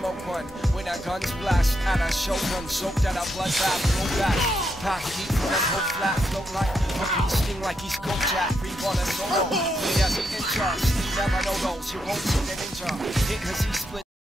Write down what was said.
Smoke one. When our guns blast and our shogun, soaked at our bloodbath, roll back. Path deep from that whole flat, float like fucking sting like he's Jack. Free a solo. He has an interest. Never know those, you won't see the ninja. Hit.